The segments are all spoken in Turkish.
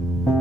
Ve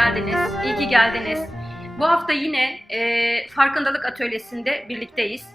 geldiniz. İyi ki geldiniz. Bu hafta yine e, farkındalık atölyesinde birlikteyiz.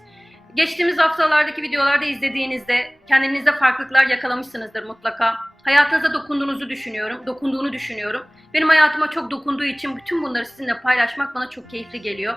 Geçtiğimiz haftalardaki videolarda izlediğinizde kendinizde farklılıklar yakalamışsınızdır mutlaka. Hayatınıza dokunduğunuzu düşünüyorum, dokunduğunu düşünüyorum. Benim hayatıma çok dokunduğu için bütün bunları sizinle paylaşmak bana çok keyifli geliyor.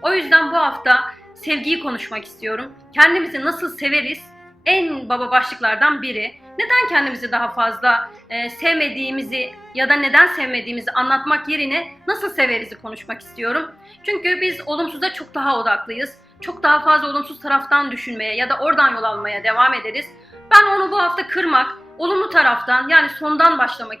O yüzden bu hafta sevgiyi konuşmak istiyorum. Kendimizi nasıl severiz? En baba başlıklardan biri. Neden kendimizi daha fazla e, sevmediğimizi ya da neden sevmediğimizi anlatmak yerine nasıl severizi konuşmak istiyorum. Çünkü biz olumsuza çok daha odaklıyız. Çok daha fazla olumsuz taraftan düşünmeye ya da oradan yol almaya devam ederiz. Ben onu bu hafta kırmak, olumlu taraftan yani sondan başlamak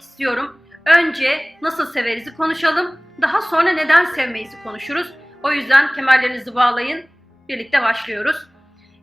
istiyorum. Önce nasıl severizi konuşalım, daha sonra neden sevmeyizi konuşuruz. O yüzden kemerlerinizi bağlayın, birlikte başlıyoruz.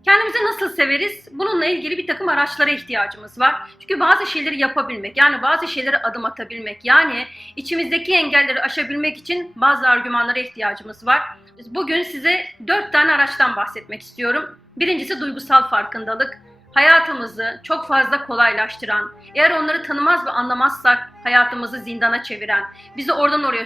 Kendimizi nasıl severiz? Bununla ilgili bir takım araçlara ihtiyacımız var. Çünkü bazı şeyleri yapabilmek, yani bazı şeylere adım atabilmek, yani içimizdeki engelleri aşabilmek için bazı argümanlara ihtiyacımız var. Bugün size dört tane araçtan bahsetmek istiyorum. Birincisi duygusal farkındalık. Hayatımızı çok fazla kolaylaştıran, eğer onları tanımaz ve anlamazsak hayatımızı zindana çeviren, bizi oradan oraya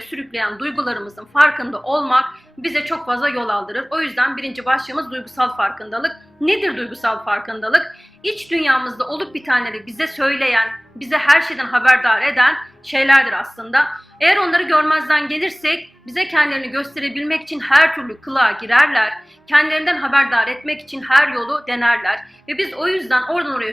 sürükleyen duygularımızın farkında olmak bize çok fazla yol aldırır. O yüzden birinci başlığımız duygusal farkındalık. Nedir duygusal farkındalık? İç dünyamızda olup bitenleri bize söyleyen, bize her şeyden haberdar eden şeylerdir aslında. Eğer onları görmezden gelirsek bize kendilerini gösterebilmek için her türlü kılığa girerler. Kendilerinden haberdar etmek için her yolu denerler. Ve biz o yüzden oradan oraya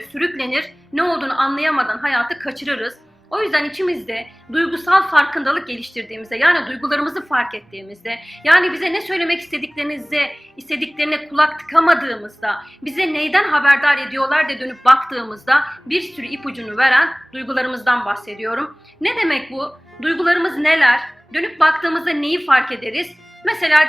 sürüklenir, ne olduğunu anlayamadan hayatı kaçırırız. O yüzden içimizde duygusal farkındalık geliştirdiğimizde yani duygularımızı fark ettiğimizde yani bize ne söylemek istediklerinize istediklerine kulak tıkamadığımızda bize neyden haberdar ediyorlar diye dönüp baktığımızda bir sürü ipucunu veren duygularımızdan bahsediyorum. Ne demek bu? Duygularımız neler? Dönüp baktığımızda neyi fark ederiz? Mesela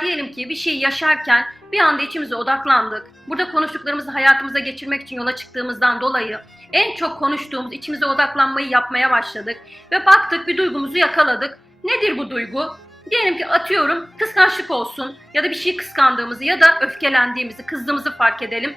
diyelim ki bir şey yaşarken bir anda içimize odaklandık. Burada konuştuklarımızı hayatımıza geçirmek için yola çıktığımızdan dolayı en çok konuştuğumuz, içimize odaklanmayı yapmaya başladık. Ve baktık bir duygumuzu yakaladık. Nedir bu duygu? Diyelim ki atıyorum kıskançlık olsun ya da bir şey kıskandığımızı ya da öfkelendiğimizi, kızdığımızı fark edelim.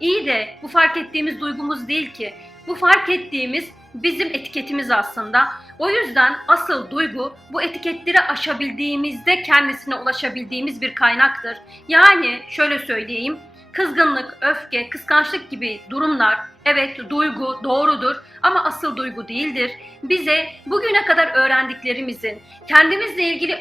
İyi de bu fark ettiğimiz duygumuz değil ki. Bu fark ettiğimiz bizim etiketimiz aslında. O yüzden asıl duygu bu etiketleri aşabildiğimizde kendisine ulaşabildiğimiz bir kaynaktır. Yani şöyle söyleyeyim. Kızgınlık, öfke, kıskançlık gibi durumlar evet duygu doğrudur ama asıl duygu değildir. Bize bugüne kadar öğrendiklerimizin, kendimizle ilgili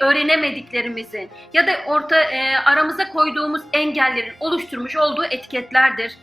öğrenemediklerimizin ya da orta e, aramıza koyduğumuz engellerin oluşturmuş olduğu etiketlerdir.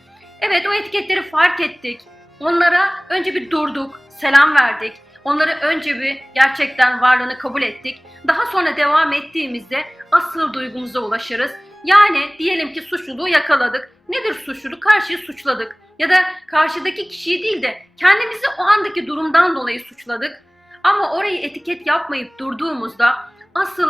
Evet o etiketleri fark ettik. Onlara önce bir durduk, selam verdik. Onları önce bir gerçekten varlığını kabul ettik. Daha sonra devam ettiğimizde asıl duygumuza ulaşırız. Yani diyelim ki suçluluğu yakaladık. Nedir suçluluk? Karşıyı suçladık. Ya da karşıdaki kişiyi değil de kendimizi o andaki durumdan dolayı suçladık. Ama orayı etiket yapmayıp durduğumuzda asıl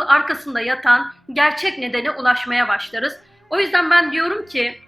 arkasında yatan gerçek nedene ulaşmaya başlarız. O yüzden ben diyorum ki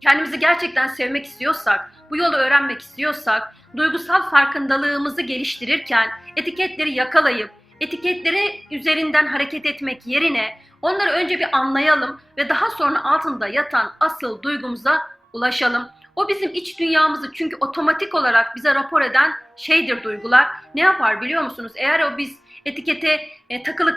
kendimizi gerçekten sevmek istiyorsak, bu yolu öğrenmek istiyorsak, duygusal farkındalığımızı geliştirirken etiketleri yakalayıp etiketleri üzerinden hareket etmek yerine onları önce bir anlayalım ve daha sonra altında yatan asıl duygumuza ulaşalım. O bizim iç dünyamızı çünkü otomatik olarak bize rapor eden şeydir duygular. Ne yapar biliyor musunuz? Eğer o biz etikete e, takılı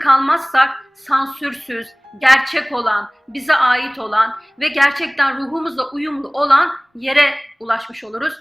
kalmazsak sansürsüz, gerçek olan, bize ait olan ve gerçekten ruhumuzla uyumlu olan yere ulaşmış oluruz.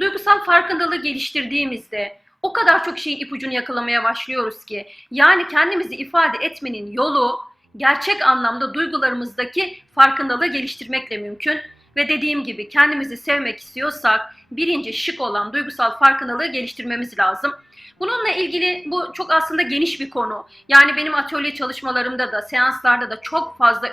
Duygusal farkındalığı geliştirdiğimizde o kadar çok şeyin ipucunu yakalamaya başlıyoruz ki yani kendimizi ifade etmenin yolu gerçek anlamda duygularımızdaki farkındalığı geliştirmekle mümkün. Ve dediğim gibi kendimizi sevmek istiyorsak birinci şık olan duygusal farkındalığı geliştirmemiz lazım. Bununla ilgili bu çok aslında geniş bir konu. Yani benim atölye çalışmalarımda da, seanslarda da çok fazla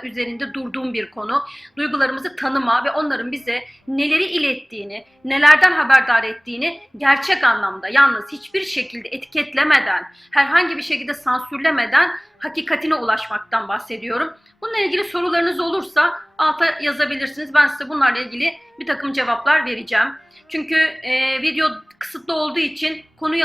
üzerinde durduğum bir konu. Duygularımızı tanıma ve onların bize neleri ilettiğini, nelerden haberdar ettiğini gerçek anlamda yalnız hiçbir şekilde etiketlemeden, herhangi bir şekilde sansürlemeden hakikatine ulaşmaktan bahsediyorum. Bununla ilgili sorularınız olursa alta yazabilirsiniz. Ben size bunlarla ilgili bir takım cevaplar vereceğim. Çünkü e, video kısıtlı olduğu için konuyu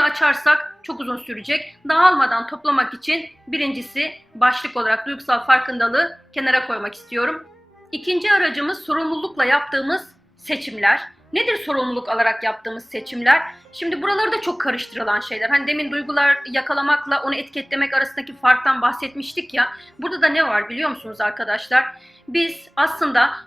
açarsak çok uzun sürecek. Dağılmadan toplamak için birincisi başlık olarak duygusal farkındalığı kenara koymak istiyorum. İkinci aracımız sorumlulukla yaptığımız seçimler. Nedir sorumluluk alarak yaptığımız seçimler? Şimdi buraları da çok karıştırılan şeyler. Hani demin duygular yakalamakla onu etiketlemek arasındaki farktan bahsetmiştik ya. Burada da ne var biliyor musunuz arkadaşlar? Biz aslında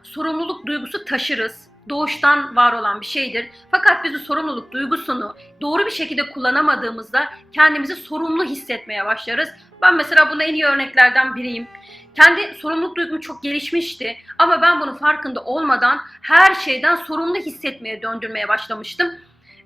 sorumluluk duygusu taşırız doğuştan var olan bir şeydir. Fakat biz bu sorumluluk duygusunu doğru bir şekilde kullanamadığımızda kendimizi sorumlu hissetmeye başlarız. Ben mesela buna en iyi örneklerden biriyim. Kendi sorumluluk duygum çok gelişmişti ama ben bunun farkında olmadan her şeyden sorumlu hissetmeye döndürmeye başlamıştım.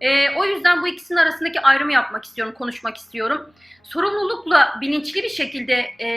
Ee, o yüzden bu ikisinin arasındaki ayrımı yapmak istiyorum, konuşmak istiyorum. Sorumlulukla bilinçli bir şekilde e,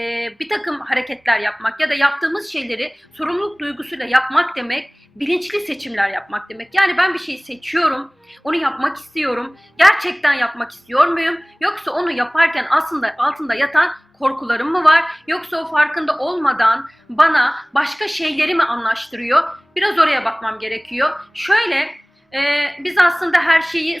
bir takım hareketler yapmak ya da yaptığımız şeyleri sorumluluk duygusuyla yapmak demek bilinçli seçimler yapmak demek. Yani ben bir şeyi seçiyorum, onu yapmak istiyorum. Gerçekten yapmak istiyor muyum? Yoksa onu yaparken aslında altında yatan korkularım mı var? Yoksa o farkında olmadan bana başka şeyleri mi anlaştırıyor? Biraz oraya bakmam gerekiyor. Şöyle ee, biz aslında her şeyi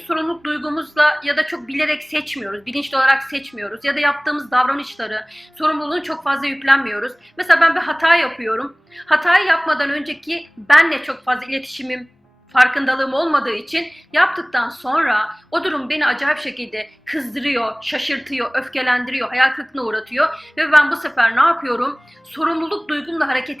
sorumluluk duygumuzla ya da çok bilerek seçmiyoruz, bilinçli olarak seçmiyoruz ya da yaptığımız davranışları, sorumluluğunu çok fazla yüklenmiyoruz. Mesela ben bir hata yapıyorum. Hatayı yapmadan önceki benle çok fazla iletişimim, farkındalığım olmadığı için yaptıktan sonra o durum beni acayip şekilde kızdırıyor, şaşırtıyor, öfkelendiriyor, hayal kırıklığına uğratıyor ve ben bu sefer ne yapıyorum? Sorumluluk duygumla hareket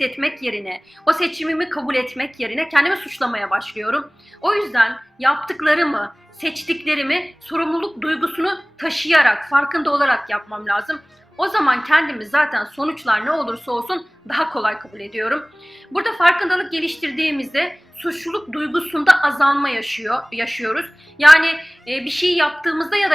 etmek yerine, o seçimimi kabul etmek yerine kendimi suçlamaya başlıyorum. O yüzden yaptıklarımı, seçtiklerimi sorumluluk duygusunu taşıyarak, farkında olarak yapmam lazım. O zaman kendimi zaten sonuçlar ne olursa olsun daha kolay kabul ediyorum. Burada farkındalık geliştirdiğimizde suçluluk duygusunda azalma yaşıyor, yaşıyoruz. Yani e, bir şey yaptığımızda ya da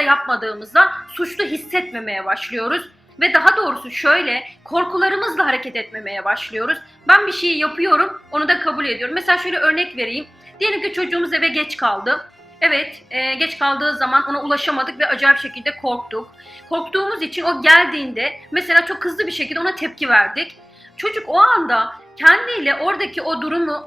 yapmadığımızda suçlu hissetmemeye başlıyoruz. Ve daha doğrusu şöyle korkularımızla hareket etmemeye başlıyoruz. Ben bir şeyi yapıyorum, onu da kabul ediyorum. Mesela şöyle örnek vereyim. Diyelim ki çocuğumuz eve geç kaldı. Evet, e, geç kaldığı zaman ona ulaşamadık ve acayip şekilde korktuk. Korktuğumuz için o geldiğinde mesela çok hızlı bir şekilde ona tepki verdik. Çocuk o anda kendiyle oradaki o durumu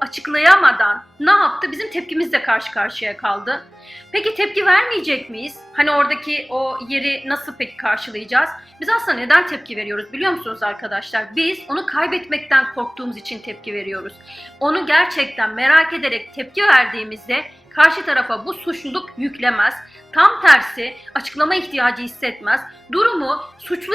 açıklayamadan ne yaptı? Bizim tepkimizle karşı karşıya kaldı. Peki tepki vermeyecek miyiz? Hani oradaki o yeri nasıl peki karşılayacağız? Biz aslında neden tepki veriyoruz biliyor musunuz arkadaşlar? Biz onu kaybetmekten korktuğumuz için tepki veriyoruz. Onu gerçekten merak ederek tepki verdiğimizde karşı tarafa bu suçluluk yüklemez. Tam tersi açıklama ihtiyacı hissetmez. Durumu suçlu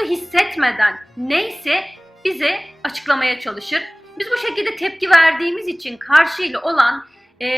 hissetmeden neyse bize açıklamaya çalışır. Biz bu şekilde tepki verdiğimiz için karşıyla olan e,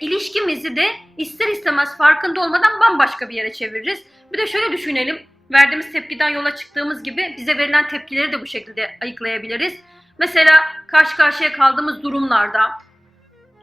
ilişkimizi de ister istemez farkında olmadan bambaşka bir yere çeviririz. Bir de şöyle düşünelim. Verdiğimiz tepkiden yola çıktığımız gibi bize verilen tepkileri de bu şekilde ayıklayabiliriz. Mesela karşı karşıya kaldığımız durumlarda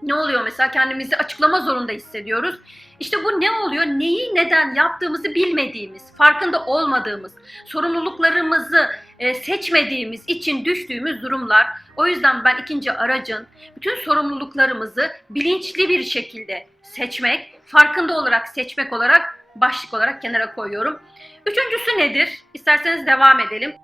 ne oluyor mesela kendimizi açıklama zorunda hissediyoruz. İşte bu ne oluyor? Neyi neden yaptığımızı bilmediğimiz, farkında olmadığımız, sorumluluklarımızı e, seçmediğimiz için düştüğümüz durumlar. O yüzden ben ikinci aracın bütün sorumluluklarımızı bilinçli bir şekilde seçmek, farkında olarak seçmek olarak başlık olarak kenara koyuyorum. Üçüncüsü nedir? İsterseniz devam edelim.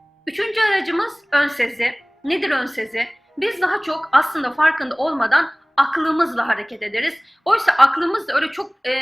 Üçüncü aracımız ön sezi. Nedir ön sezi? Biz daha çok aslında farkında olmadan aklımızla hareket ederiz. Oysa aklımız da öyle çok e,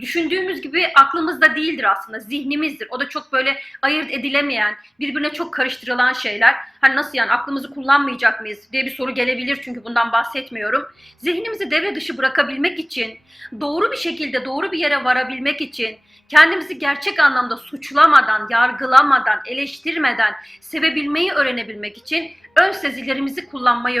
düşündüğümüz gibi aklımızda değildir aslında. Zihnimizdir. O da çok böyle ayırt edilemeyen, birbirine çok karıştırılan şeyler. Hani nasıl yani aklımızı kullanmayacak mıyız diye bir soru gelebilir çünkü bundan bahsetmiyorum. Zihnimizi devre dışı bırakabilmek için, doğru bir şekilde doğru bir yere varabilmek için, kendimizi gerçek anlamda suçlamadan, yargılamadan, eleştirmeden sevebilmeyi öğrenebilmek için ön sezilerimizi kullanmayı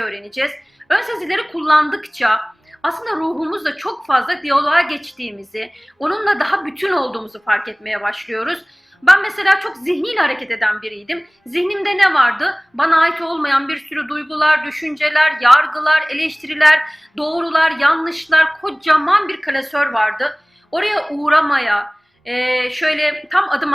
öğreneceğiz. Ön sezileri kullandıkça aslında ruhumuzla çok fazla diyaloğa geçtiğimizi, onunla daha bütün olduğumuzu fark etmeye başlıyoruz. Ben mesela çok zihniyle hareket eden biriydim. Zihnimde ne vardı? Bana ait olmayan bir sürü duygular, düşünceler, yargılar, eleştiriler, doğrular, yanlışlar, kocaman bir klasör vardı. Oraya uğramaya, Ee, şöyle tam adım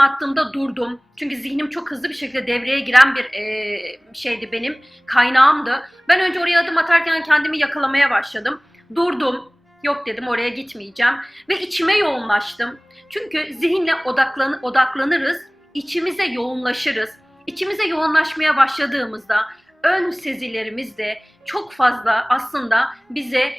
attığımda durdum. Çünkü zihnim çok hızlı bir şekilde devreye giren bir e, şeydi benim. Kaynağımdı. Ben önce oraya adım atarken kendimi yakalamaya başladım. Durdum. Yok dedim oraya gitmeyeceğim. Ve içime yoğunlaştım. Çünkü zihinle odaklan odaklanırız. içimize yoğunlaşırız. İçimize yoğunlaşmaya başladığımızda ön sezilerimizde çok fazla aslında bize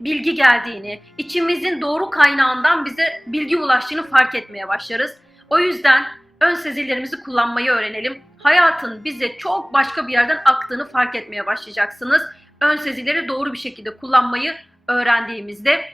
bilgi geldiğini, içimizin doğru kaynağından bize bilgi ulaştığını fark etmeye başlarız. O yüzden ön sezilerimizi kullanmayı öğrenelim. Hayatın bize çok başka bir yerden aktığını fark etmeye başlayacaksınız. Ön sezileri doğru bir şekilde kullanmayı öğrendiğimizde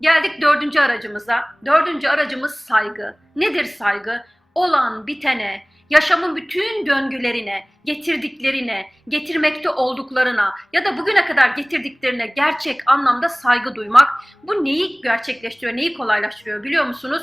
geldik dördüncü aracımıza. Dördüncü aracımız saygı. Nedir saygı? Olan bitene, yaşamın bütün döngülerine, getirdiklerine, getirmekte olduklarına ya da bugüne kadar getirdiklerine gerçek anlamda saygı duymak. Bu neyi gerçekleştiriyor, neyi kolaylaştırıyor biliyor musunuz?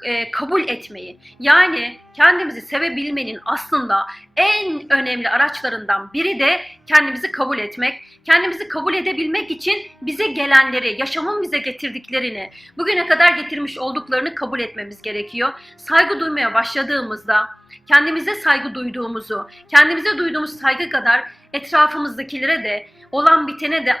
Ee, kabul etmeyi. Yani kendimizi sevebilmenin aslında en önemli araçlarından biri de kendimizi kabul etmek. Kendimizi kabul edebilmek için bize gelenleri, yaşamın bize getirdiklerini, bugüne kadar getirmiş olduklarını kabul etmemiz gerekiyor. Saygı duymaya başladığımızda, kendimize saygı duyduğumuzu, kendimize duyduğumuz saygı kadar etrafımızdakilere de, olan bitene de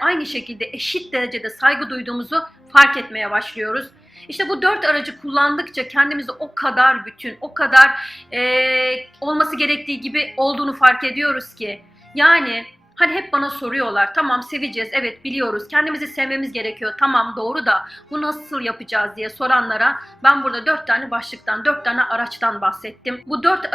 aynı şekilde eşit derecede saygı duyduğumuzu fark etmeye başlıyoruz. İşte bu dört aracı kullandıkça kendimizi o kadar bütün, o kadar eee, olması gerektiği gibi olduğunu fark ediyoruz ki. Yani hani hep bana soruyorlar, tamam seveceğiz, evet biliyoruz, kendimizi sevmemiz gerekiyor, tamam doğru da bu nasıl yapacağız diye soranlara ben burada dört tane başlıktan, dört tane araçtan bahsettim. Bu dört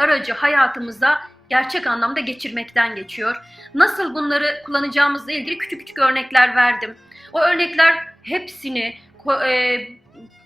aracı hayatımıza gerçek anlamda geçirmekten geçiyor. Nasıl bunları kullanacağımızla ilgili küçük küçük örnekler verdim. O örnekler hepsini e,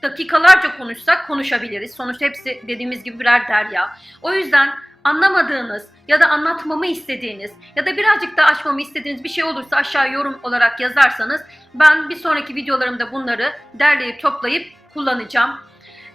dakikalarca konuşsak konuşabiliriz. Sonuçta hepsi dediğimiz gibi birer derya. O yüzden anlamadığınız ya da anlatmamı istediğiniz ya da birazcık daha açmamı istediğiniz bir şey olursa aşağı yorum olarak yazarsanız ben bir sonraki videolarımda bunları derleyip toplayıp kullanacağım.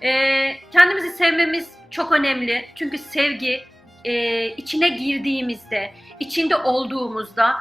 Ee, kendimizi sevmemiz çok önemli. Çünkü sevgi e, içine girdiğimizde, içinde olduğumuzda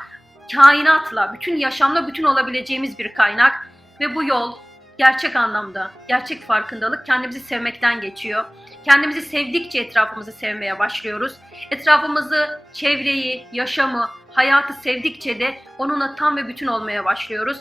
kainatla, bütün yaşamla bütün olabileceğimiz bir kaynak ve bu yol gerçek anlamda, gerçek farkındalık kendimizi sevmekten geçiyor. Kendimizi sevdikçe etrafımızı sevmeye başlıyoruz. Etrafımızı, çevreyi, yaşamı, hayatı sevdikçe de onunla tam ve bütün olmaya başlıyoruz.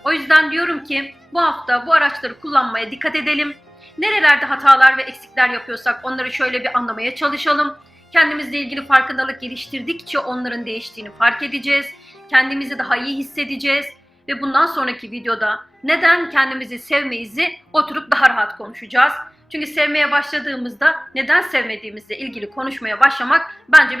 O yüzden diyorum ki bu hafta bu araçları kullanmaya dikkat edelim. Nerelerde hatalar ve eksikler yapıyorsak onları şöyle bir anlamaya çalışalım. Kendimizle ilgili farkındalık geliştirdikçe onların değiştiğini fark edeceğiz. Kendimizi daha iyi hissedeceğiz ve bundan sonraki videoda neden kendimizi sevmeyizi oturup daha rahat konuşacağız. Çünkü sevmeye başladığımızda neden sevmediğimizle ilgili konuşmaya başlamak bence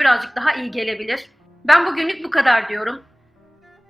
birazcık daha iyi gelebilir. Ben bugünlük bu kadar diyorum.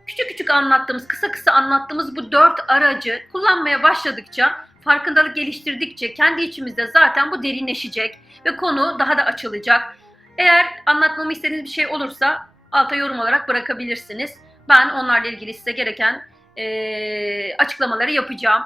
Küçük küçük anlattığımız, kısa kısa anlattığımız bu dört aracı kullanmaya başladıkça, farkındalık geliştirdikçe kendi içimizde zaten bu derinleşecek ve konu daha da açılacak. Eğer anlatmamı istediğiniz bir şey olursa alta yorum olarak bırakabilirsiniz. Ben onlarla ilgili size gereken eee, açıklamaları yapacağım.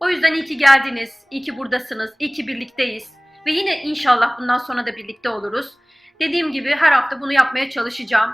O yüzden iyi ki geldiniz, iyi ki buradasınız, iyi ki birlikteyiz. Ve yine inşallah bundan sonra da birlikte oluruz. Dediğim gibi her hafta bunu yapmaya çalışacağım.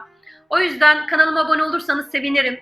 O yüzden kanalıma abone olursanız sevinirim.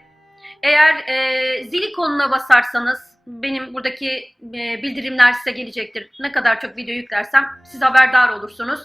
Eğer e, zil ikonuna basarsanız benim buradaki e, bildirimler size gelecektir. Ne kadar çok video yüklersem siz haberdar olursunuz.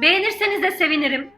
Beğenirseniz de sevinirim.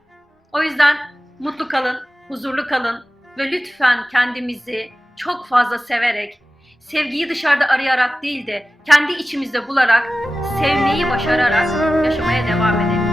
O yüzden mutlu kalın, huzurlu kalın ve lütfen kendimizi çok fazla severek, sevgiyi dışarıda arayarak değil de kendi içimizde bularak, sevmeyi başararak yaşamaya devam edelim.